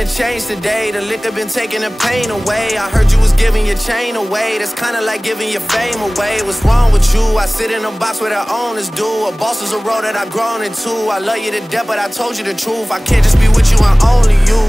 change today. The liquor been taking the pain away. I heard you was giving your chain away. That's kinda like giving your fame away. What's wrong with you? I sit in a box where the owners do. A boss is a role that I've grown into. I love you to death, but I told you the truth. I can't just be with you and only you.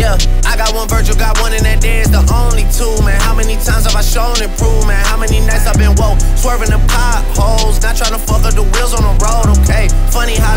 Yeah, I got one Virgil, got one in that day, it's the only two, man. How many times have I shown and proved, man? How many nights I've been woke, swerving the potholes, not trying to fuck up the wheels on the road, okay? Funny how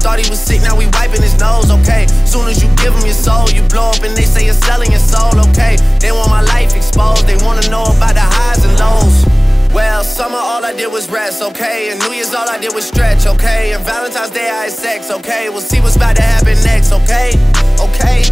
thought he was sick, now we wiping his nose, okay? Soon as you give him your soul, you blow up and they say you're selling your soul, okay? They want my life exposed, they wanna know about the highs and lows. Well, summer all I did was rest, okay? And New Year's all I did was stretch, okay? And Valentine's Day I had sex, okay? We'll see what's about to happen next, okay? Okay,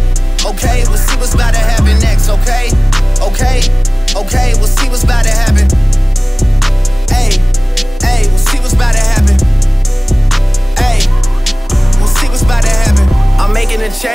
okay, we'll see what's about to happen next, okay? Okay,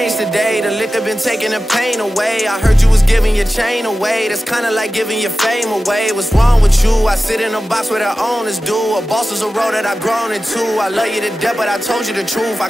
a today. The liquor been taking the pain away. I heard you was giving your chain away. That's kinda like giving your fame away. What's wrong with you? I sit in a box where the owners do. A boss is a role that I've grown into. I love you to death, but I told you the truth. I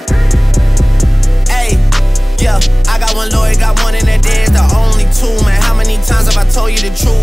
Hey, yeah, I got one lawyer, got one in that day, the only two, man. How many times have I told you the truth,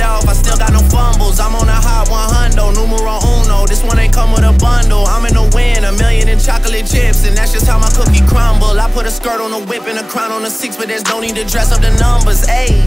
it off, I still got no fumbles. I'm on a hot 100, numero uno. This one ain't come with a bundle. I'm in the win, a million in chocolate chips, and that's just how my cookie crumble. I put a skirt on a whip and a crown on a six, but there's no need to dress up the numbers. Ayy,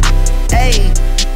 ayy.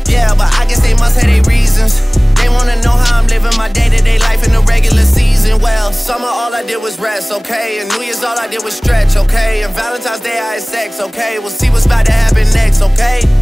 Yeah, but I guess they must have their reasons. They wanna know how I'm living my day to day life in the regular season. Well, summer all I did was rest, okay? And New Year's all I did was stretch, okay? And Valentine's Day I had sex, okay? We'll see what's about to happen next, okay? Okay,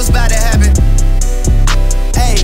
what's about to happen. Hey,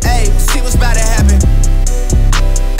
hey, see what's about to happen.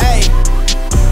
Hey,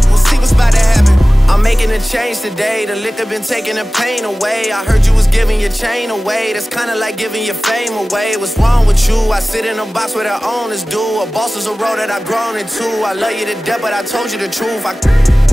we'll see what's about to happen. I'm making a change today. The liquor been taking the pain away. I heard you was giving your chain away. That's kinda like giving your fame away. What's wrong with you? I sit in a box where the owners do. A boss is a role that I've grown into. I love you to death, but I told you the truth. I